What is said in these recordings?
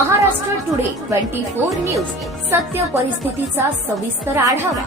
Maharashtra today twenty four news. सत्य परिस्थितीचा सविस्तर आढावा.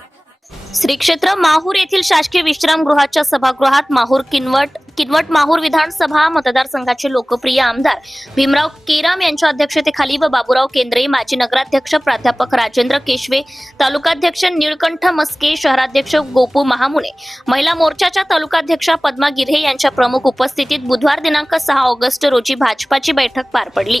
श्री क्षेत्र माहूर येथील शासकीय विश्रामगृहाच्या सभागृहात माहूर किनवट किनवट माहूर विधानसभा मतदारसंघाचे लोकप्रिय आमदार भीमराव केराम यांच्या अध्यक्षतेखाली व बाबूराव केंद्रे माजी नगराध्यक्ष प्राध्यापक राजेंद्र केशवे तालुकाध्यक्ष निळकंठ मस्के शहराध्यक्ष गोपू महामुने महिला मोर्चाच्या तालुकाध्यक्षा पद्मा गिरे यांच्या प्रमुख उपस्थितीत बुधवार दिनांक सहा ऑगस्ट रोजी भाजपाची बैठक पार पडली.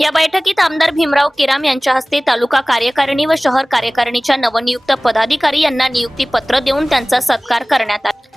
या बैठकीत आमदार भीमराव केराम यांच्या हस्ते तालुका कार्यकारिणी व शहर कार्यकारिणीच्या नवनियुक्त पदाधिकारी यांना नियुक्ती पत्र देऊन त्यांचा सत्कार करण्यात आला.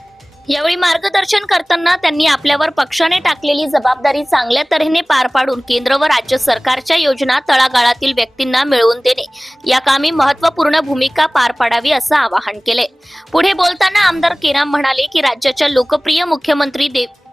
यावेळी मार्गदर्शन करताना त्यांनी आपल्यावर पक्षाने टाकलेली जबाबदारी चांगल्या तऱ्हेने पार पाडून केंद्र व राज्य सरकारच्या योजना तळागाळातील व्यक्तींना मिळवून देणे या कामी महत्त्वपूर्ण भूमिका पार पाडावी असं आवाहन केले. पुढे बोलताना आमदार केराम म्हणाले की राज्याच्या लोकप्रिय मुख्यमंत्री देव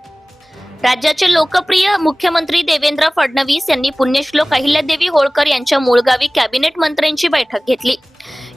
राज्याचे लोकप्रिय मुख्यमंत्री देवेंद्र फडणवीस यांनी पुण्यश्लोक अहिल्यादेवी होळकर यांच्या मूळगावी कॅबिनेट मंत्र्यांची बैठक घेतली.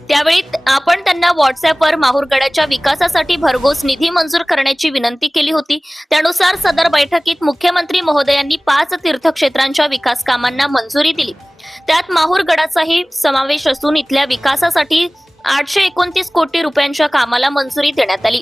त्यावेळी आपण त्यांना व्हॉट्सअपवर माहूरगडाच्या विकासासाठी भरघोस निधी मंजूर करण्याची विनंती केली होती. त्यानुसार सदर बैठकीत मुख्यमंत्री महोदयांनी पाच तीर्थक्षेत्रांच्या विकास कामांना मंजुरी दिली. त्यात माहूरगडाचाही समावेश असून इथल्या विकासासाठी आठशे एकोणतीस कोटी रुपयांच्या कामाला मंजुरी देण्यात आली.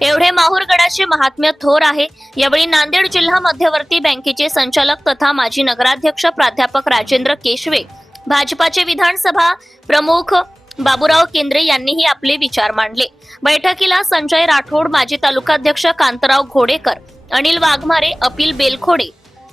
एवढे माहूरगडाचे महात्म्य थोर आहे. यावेळी नांदेड जिल्हा मध्यवर्ती बँकेचे संचालक तथा माजी नगराध्यक्ष प्राध्यापक राजेंद्र केशवे भाजपाचे विधानसभा प्रमुख बाबूराव केंद्रे यांनीही आपले विचार मांडले. बैठकीला संजय राठोड माजी तालुकाध्यक्ष कांतराव घोडेकर अनिल वाघमारे अपिल बेलखोडे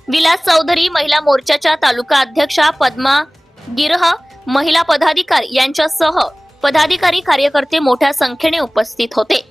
विलास चौधरी महिला मोर्चाच्या तालुका अध्यक्षा पद्मा गिरह महिला पदाधिकारी यांच्यासह पदाधिकारी कार्यकर्ते मोठ्या संख्येने उपस्थित होते.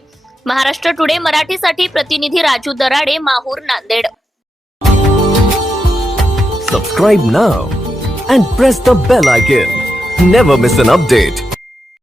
महाराष्ट्र टुडे मराठीसाठी प्रतिनिधी Raju Darade Mahur Nanded. Subscribe now and press the bell icon never miss an update